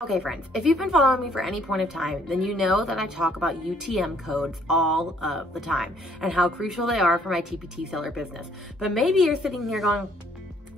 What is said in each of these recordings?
Okay friends, if you've been following me for any point of time, then you know that I talk about UTM codes all of the time and how crucial they are for my TPT seller business. But maybe you're sitting here going,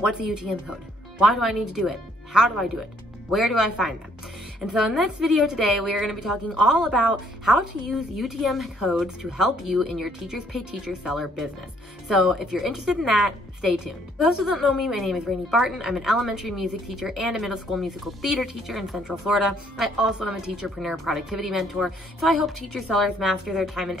what's a UTM code? Why do I need to do it? How do I do it? Where do I find them? And so in this video today, we are gonna be talking all about how to use UTM codes to help you in your Teachers Pay Teacher Seller business. So if you're interested in that, stay tuned. For those who don't know me, my name is Rainy Barton. I'm an elementary music teacher and a middle school musical theater teacher in Central Florida. I also am a teacherpreneur productivity mentor. So I help teacher sellers master their time and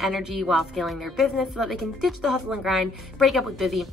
energy while scaling their business so that they can ditch the hustle and grind, break up with busy,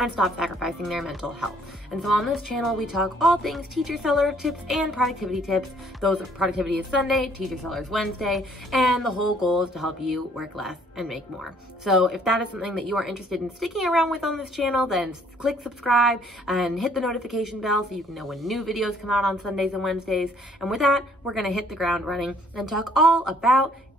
and stop sacrificing their mental health. And so on this channel, we talk all things teacher seller tips and productivity tips. Those productivity is Sunday, teacher sellers Wednesday, and the whole goal is to help you work less and make more. So if that is something that you are interested in sticking around with on this channel, then click subscribe and hit the notification bell so you can know when new videos come out on Sundays and Wednesdays. And with that, we're gonna hit the ground running and talk all about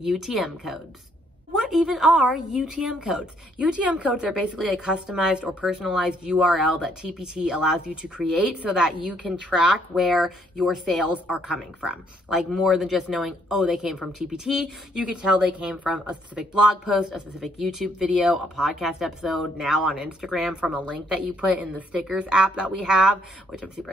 UTM codes. What even are UTM codes? UTM codes are basically a customized or personalized URL that TPT allows you to create so that you can track where your sales are coming from. Like more than just knowing, oh, they came from TPT, you could tell they came from a specific blog post, a specific YouTube video, a podcast episode, now on Instagram from a link that you put in the stickers app that we have, which I'm super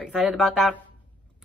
excited about that.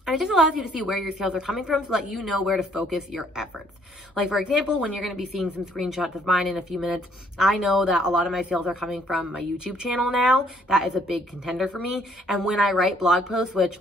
And it just allows you to see where your sales are coming from so that you know where to focus your efforts. Like for example, when you're going to be seeing some screenshots of mine in a few minutes, I know that a lot of my sales are coming from my YouTube channel now. That is a big contender for me. And when I write blog posts, which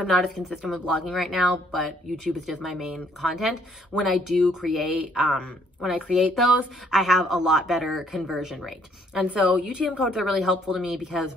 I'm not as consistent with blogging right now, but YouTube is just my main content. When I do create, um, when I create those, I have a lot better conversion rate. And so UTM codes are really helpful to me because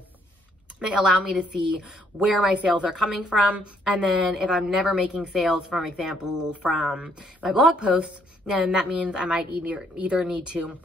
they allow me to see where my sales are coming from. And then if I'm never making sales, for example, from my blog posts, then that means I might either, either need to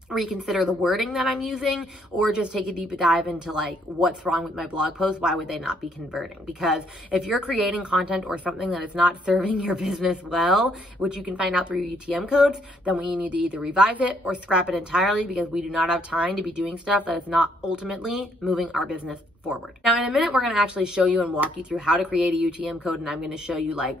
reconsider the wording that I'm using or just take a deep dive into like what's wrong with my blog post why would they not be converting because if you're creating content or something that is not serving your business well which you can find out through UTM codes then we need to either revise it or scrap it entirely because we do not have time to be doing stuff that is not ultimately moving our business forward. Now in a minute, we're gonna actually show you and walk you through how to create a UTM code and I'm gonna show you like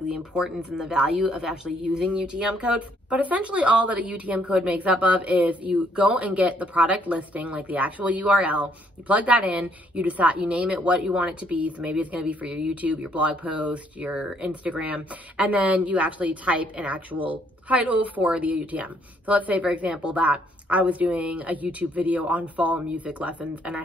the importance and the value of actually using UTM codes. But essentially all that a UTM code makes up of is you go and get the product listing, like the actual URL, you plug that in, you decide, you name it what you want it to be. So maybe it's gonna be for your YouTube, your blog post, your Instagram, and then you actually type an actual title for the UTM. So let's say for example that I was doing a YouTube video on fall music lessons and I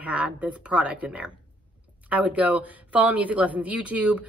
had this product in there. I would go Fall Music Lessons YouTube,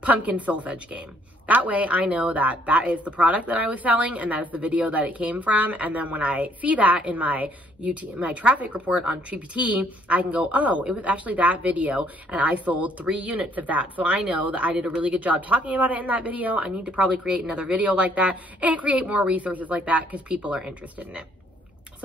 Pumpkin Solfege Game. That way I know that that is the product that I was selling and that is the video that it came from. And then when I see that in my UT, my traffic report on TPT, I can go, oh, it was actually that video and I sold three units of that. So I know that I did a really good job talking about it in that video. I need to probably create another video like that and create more resources like that because people are interested in it.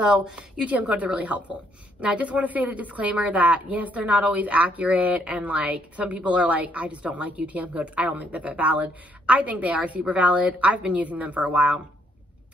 So UTM codes are really helpful. Now, I just want to say the disclaimer that yes, they're not always accurate. And like some people are like, I just don't like UTM codes. I don't think that they're valid. I think they are super valid. I've been using them for a while.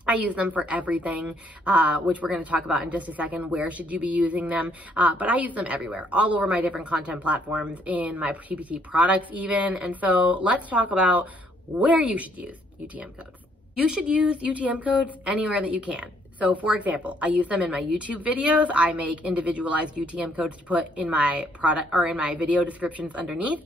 I use them for everything, uh, which we're going to talk about in just a second. Where should you be using them? Uh, but I use them everywhere, all over my different content platforms, in my TPT products even. And so let's talk about where you should use UTM codes. You should use UTM codes anywhere that you can. So for example, I use them in my YouTube videos. I make individualized UTM codes to put in my product or in my video descriptions underneath.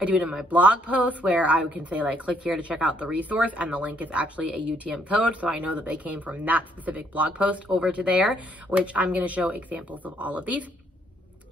I do it in my blog posts where I can say like, click here to check out the resource and the link is actually a UTM code. So I know that they came from that specific blog post over to there, which I'm gonna show examples of all of these.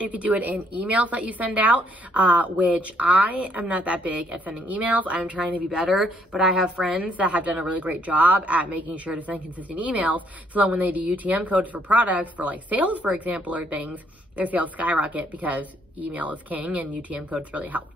You could do it in emails that you send out, uh, which I am not that big at sending emails. I'm trying to be better, but I have friends that have done a really great job at making sure to send consistent emails. So that when they do UTM codes for products, for like sales, for example, or things, their sales skyrocket because email is king and UTM codes really help.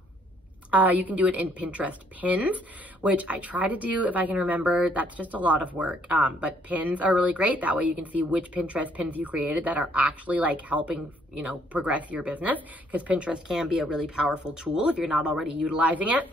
Uh, you can do it in Pinterest pins, which I try to do if I can remember. That's just a lot of work. Um, but pins are really great. That way you can see which Pinterest pins you created that are actually like helping, you know, progress your business because Pinterest can be a really powerful tool if you're not already utilizing it.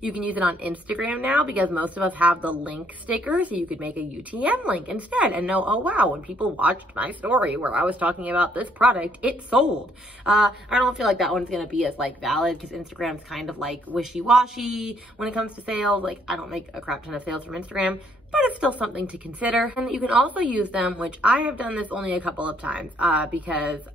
You can use it on Instagram now because most of us have the link sticker. So you could make a UTM link instead and know, oh wow, when people watched my story where I was talking about this product, it sold. Uh, I don't feel like that one's to be as like valid because Instagram's kind of like wishy-washy when it comes to sales. Like I don't make a crap ton of sales from Instagram, but it's still something to consider. And you can also use them, which I have done this only a couple of times uh, because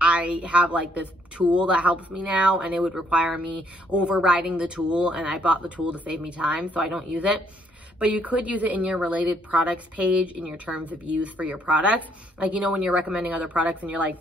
I have like this tool that helps me now and it would require me overriding the tool and I bought the tool to save me time so I don't use it. But you could use it in your related products page in your terms of use for your products. Like, you know, when you're recommending other products and you're like,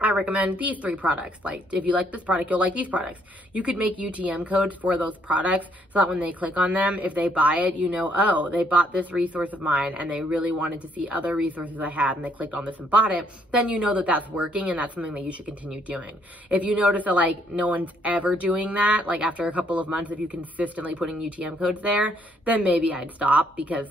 I recommend these three products. Like if you like this product, you'll like these products. You could make UTM codes for those products so that when they click on them, if they buy it, you know, oh, they bought this resource of mine and they really wanted to see other resources I had and they clicked on this and bought it, then you know that that's working and that's something that you should continue doing. If you notice that like no one's ever doing that, like after a couple of months, if you consistently putting UTM codes there, then maybe I'd stop because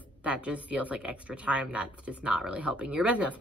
that just feels like extra time that's just not really helping your business.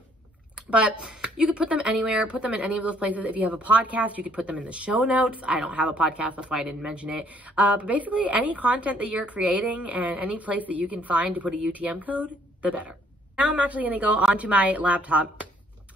But you could put them anywhere, put them in any of those places. If you have a podcast, you could put them in the show notes. I don't have a podcast, that's why I didn't mention it. Uh, but basically, any content that you're creating and any place that you can find to put a UTM code, the better. Now I'm actually gonna go onto my laptop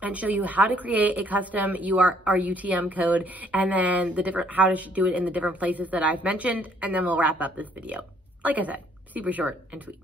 and show you how to create a custom UR or UTM code and then the different how to do it in the different places that I've mentioned and then we'll wrap up this video. Like I said, super short and sweet.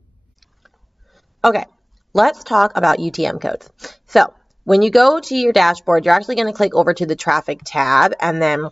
Okay, let's talk about UTM codes. So when you go to your dashboard, you're actually going to click over to the traffic tab and then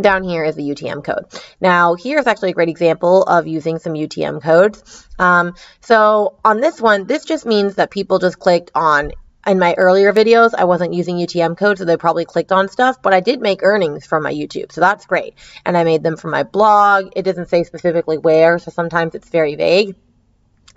down here is the UTM code. Now, here's actually a great example of using some UTM codes. Um, so on this one, this just means that people just clicked on, in my earlier videos, I wasn't using UTM codes, so they probably clicked on stuff, but I did make earnings from my YouTube, so that's great. And I made them from my blog. It doesn't say specifically where, so sometimes it's very vague.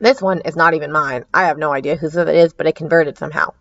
This one is not even mine. I have no idea whose it is, but it converted somehow.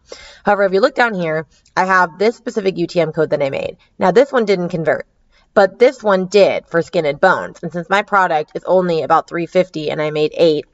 However, if you look down here, I have this specific UTM code that I made. Now, this one didn't convert, but this one did for Skin and Bones. And since my product is only about 350 and I made eight,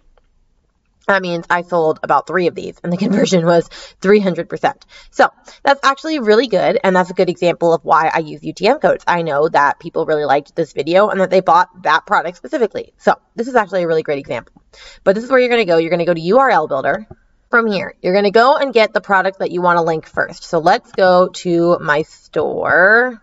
that means I sold about three of these and the conversion was 300%. So that's actually really good. And that's a good example of why I use UTM codes. I know that people really liked this video and that they bought that product specifically. So this is actually a really great example. But this is where you're going to go. You're going to go to URL Builder. From here, you're going to go and get the product that you want to link first. So let's go to my store.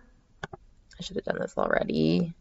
I should have done this already.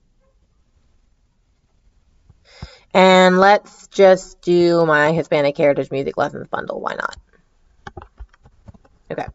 And let's just do my Hispanic Heritage Music Lessons bundle. Why not? Okay.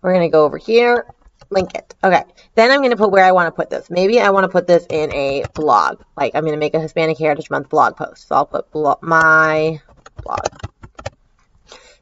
We're going to go over here, link it. Okay. Then I'm going to put where I want to put this. Maybe I want to put this in a blog. Like I'm going to make a Hispanic Heritage Month blog post. So I'll put blo my blog.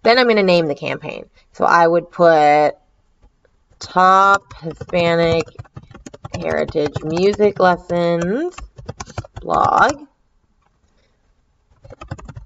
Then I'm going to name the campaign. So I would put top Hispanic Heritage Music Lessons blog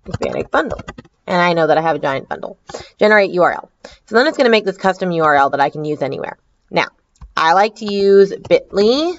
Hispanic bundle. And I know that I have a giant bundle. Generate URL. So then it's going to make this custom URL that I can use anywhere. Now, I like to use bit.ly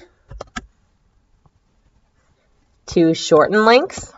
to shorten links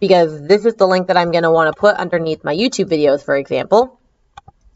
because this is the link that I'm going to want to put underneath my YouTube videos, for example.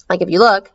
Like if you look,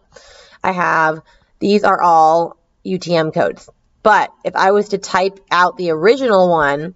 I have, these are all UTM codes. But if I was to type out the original one,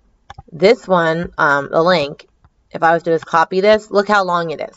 this one, um, the link, if I was to just copy this, look how long it is.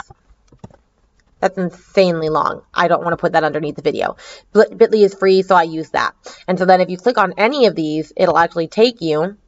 That's insanely long. I don't want to put that underneath the video. Bitly is free, so I use that. And so then if you click on any of these, it'll actually take you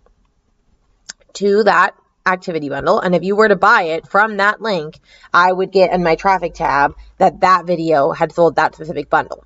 to that activity bundle. And if you were to buy it from that link, I would get in my traffic tab that that video had sold that specific bundle.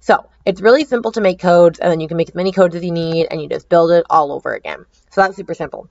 So it's really simple to make codes, and then you can make as many codes as you need, and you just build it all over again. So that's super simple.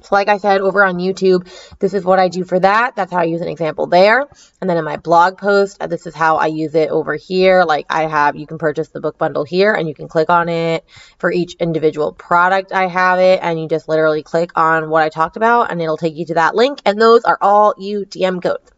So like I said, over on YouTube, this is what I do for that. That's how I use an example there. And then in my blog post, uh, this is how I use it over here. Like I have, you can purchase the book bundle here and you can click on it for each individual product I have it. And you just literally click on what I talked about and it'll take you to that link. And those are all UTM codes.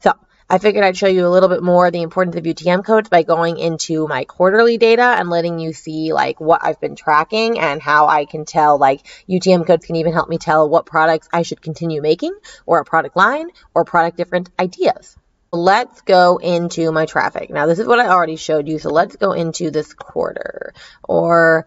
So I figured I'd show you a little bit more the importance of UTM codes by going into my quarterly data and letting you see like what I've been tracking and how I can tell like UTM codes can even help me tell what products I should continue making or a product line or product different ideas. Let's go into my traffic. Now this is what I already showed you. So let's go into this quarter or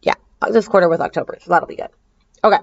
yeah, this quarter with October. So that'll be good. Okay.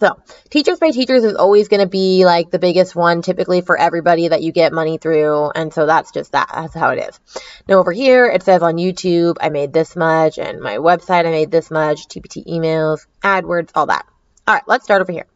So, Teachers Pay Teachers is always going to be like the biggest one typically for everybody that you get money through. And so that's just that. That's how it is. Now, over here, it says on YouTube, I made this much, and my website, I made this much, TPT emails, AdWords, all that. All right, let's start over here.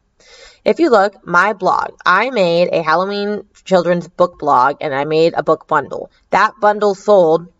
If you look, my blog, I made a Halloween children's book blog and I made a book bundle. That bundle sold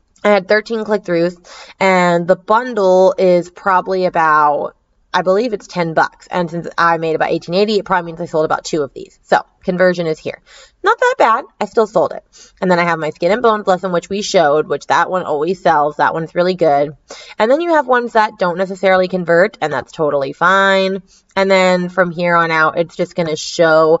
I had 13 click throughs, and the bundle is probably about, I believe it's 10 bucks. And since I made about 1880, it probably means I sold about two of these. So conversion is here. Not that bad. I still sold it. And then I have my skin and bones lesson, which we showed, which that one always sells. That one's really good. And then you have ones that don't necessarily convert, and that's totally fine. And then from here on out, it's just going to show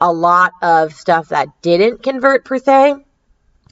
a lot of stuff that didn't convert per se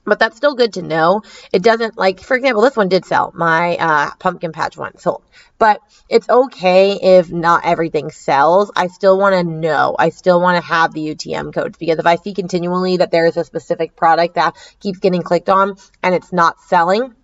but that's still good to know. It doesn't like, for example, this one did sell. My uh, pumpkin patch one sold, but it's okay if not everything sells. I still want to know. I still want to have the UTM codes because if I see continually that there is a specific product that keeps getting clicked on and it's not selling,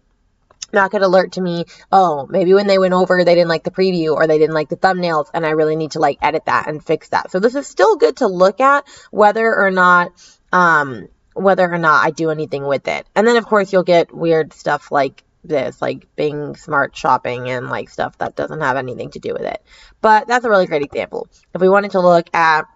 going to alert to me, oh, maybe when they went over, they didn't like the preview or they didn't like the thumbnails and I really need to like edit that and fix that. So this is still good to look at whether or not, um, whether or not I do anything with it. And then, of course, you'll get weird stuff like this, like Bing Smart Shopping and like stuff that doesn't have anything to do with it. But that's a really great example. If we wanted to look at,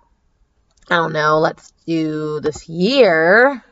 I don't know, let's do this year,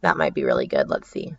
that might be really good. Let's see.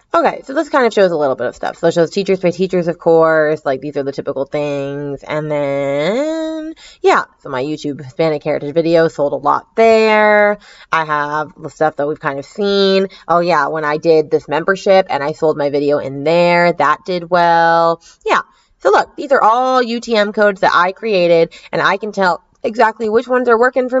Okay, so this kind of shows a little bit of stuff. So it shows teachers pay teachers, of course, like these are the typical things. And then, yeah, so my YouTube Hispanic Heritage video sold a lot there. I have the stuff that we've kind of seen. Oh yeah, when I did this membership and I sold my video in there, that did well. Yeah, so look, these are all UTM codes that I created and I can tell exactly which ones are working for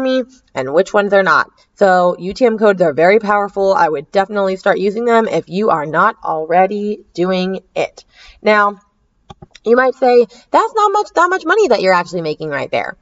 me and which ones are not. So UTM codes are very powerful. I would definitely start using them if you are not already doing it. Now, you might say, that's not much, that much money that you're actually making right there.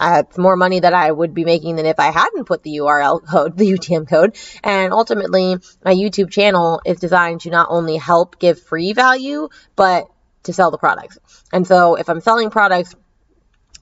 Uh, it's more money that I would be making than if I hadn't put the URL code, the UTM code. And ultimately, my YouTube channel is designed to not only help give free value, but to sell the products. And so if I'm selling products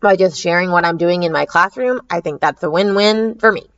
by just sharing what I'm doing in my classroom, I think that's a win-win for me.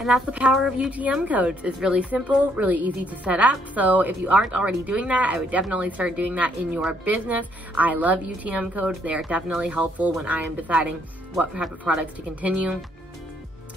And that's the power of UTM codes. It's really simple, really easy to set up. So if you aren't already doing that, I would definitely start doing that in your business. I love UTM codes. They are definitely helpful when I am deciding what type of products to continue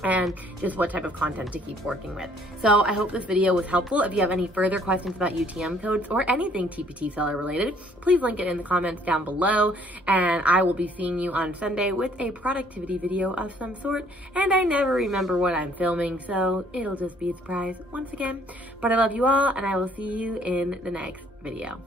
and just what type of content to keep working with. So I hope this video was helpful. If you have any further questions about UTM codes or anything TPT seller related, please link it in the comments down below. And I will be seeing you on Sunday with a productivity video of some sort. And I never remember what I'm filming, so it'll just be a surprise once again. But I love you all, and I will see you in the next video.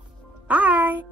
Bye!